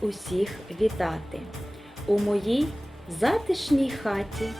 усіх вітати у моїй затишній хаті.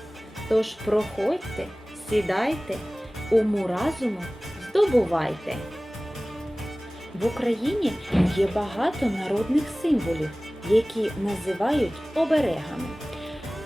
Тож проходьте, сідайте, уму разуму здобувайте. В Україні є багато народних символів, які називають оберегами.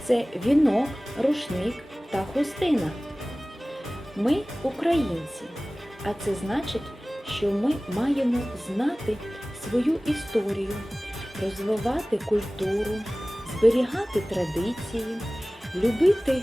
Це вінок, рушник та хустина. Ми українці, а це значить, що ми маємо знати свою історію, розвивати культуру, зберігати традиції, любити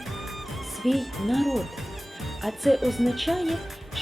свій народ. А це означає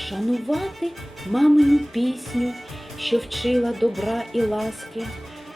шанувати мамину пісню, що вчила добра і ласки,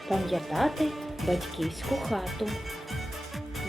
пам'ятати батьківську хату.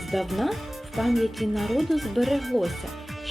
Здавна в пам'яті народу збереглося,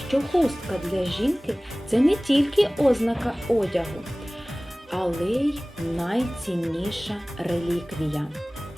що хустка для жінки це не тільки ознака одягу, але й найцінніша реліквія.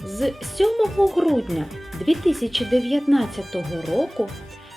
З 7 грудня 2019 року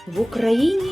в Україні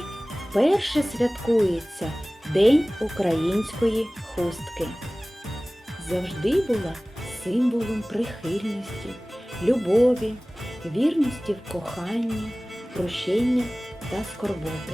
вперше святкується День української хустки. Завжди була символом прихильності, любові, вірності в коханні, прощення та скорботи.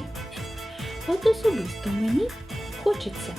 От особисто мені хочеться,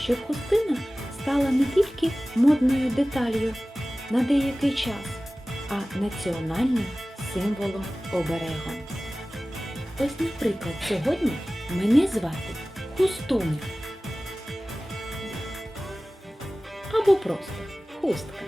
щоб хустина стала не тільки модною деталлю на деякий час, а національним символом оберегом. Ось, наприклад, сьогодні мене звати Хустуня. Або просто хустка.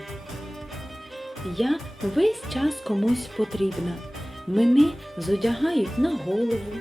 Я весь час комусь потрібна. Мене зодягають на голову,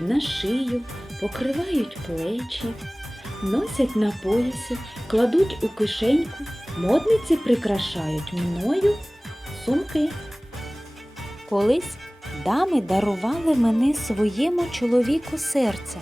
на шию, покривають плечі, носять на поясі, кладуть у кишеньку, модниці прикрашають мною сумки. Колись дами дарували мене своєму чоловіку серця.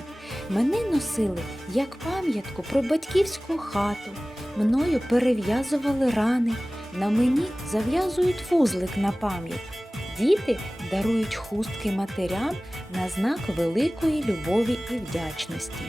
Мене носили як пам'ятку про батьківську хату. Мною перев'язували рани, на мені зав'язують вузлик на пам'ять. Діти дарують хустки матерям на знак великої любові і вдячності.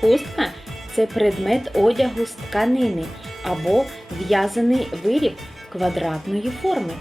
Хустка це предмет одягу з тканини або в'язаний виріб квадратної форми.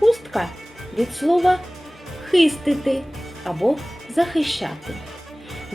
Хустка від слова хистити або захищати.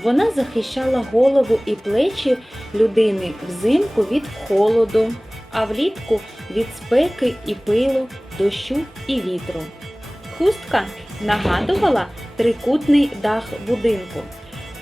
Вона захищала голову і плечі людини взимку від холоду, а влітку від спеки і пилу, дощу і вітру. Хустка нагадувала трикутний дах будинку.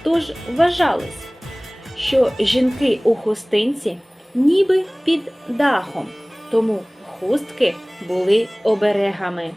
Тож вважалось, що жінки у хустинці ніби під дахом, тому хустки були оберегами.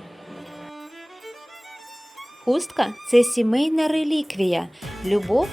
Хустка це сімейна реліквія, любов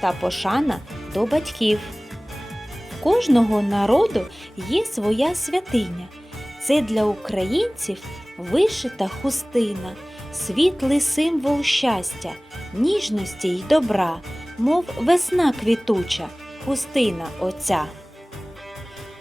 та пошана до батьків. Кожного народу є своя святиня. Це для українців вишита хустина, світлий символ щастя, ніжності й добра, мов весна квітуча, хустина оця.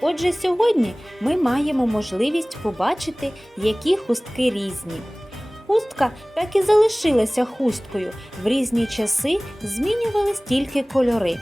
Отже, сьогодні ми маємо можливість побачити, які хустки різні. Хустка так і залишилася хусткою. В різні часи змінювались тільки кольори.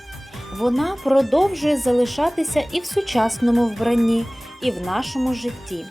Вона продовжує залишатися і в сучасному вбранні, і в нашому житті.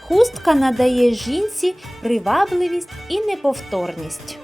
Хустка надає жінці привабливість і неповторність.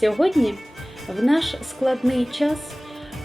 Сьогодні, в наш складний час,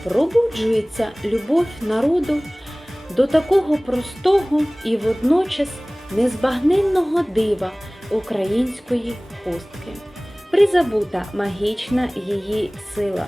пробуджується любов народу до такого простого і водночас незбагненного дива української хустки. Призабута магічна її сила.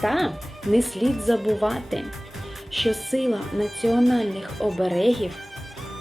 Та не слід забувати, що сила національних оберегів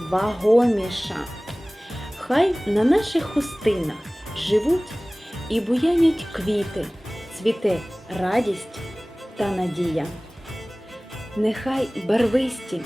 вагоміша. Хай на наших хустинах живуть і буянять квіти, цвіте радість та надія. Нехай барвисті,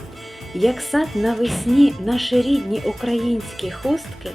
як сад навесні наші рідні українські хустки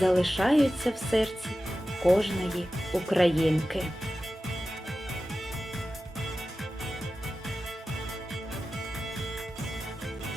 залишаються в серці кожної українки.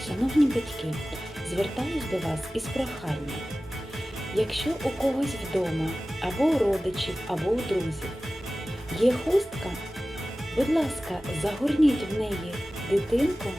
Шановні батьки, звертаюсь до вас із проханням. Якщо у когось вдома, або у родичів, або у друзів є хустка, будь ласка, загорніть в неї дитинку,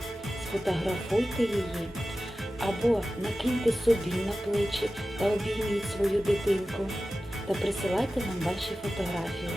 сфотографуйте її, або накиньте собі на плечі та обійміть свою дитинку та присилайте нам ваші фотографії.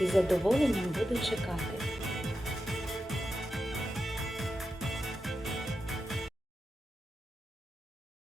І задоволенням буду чекати.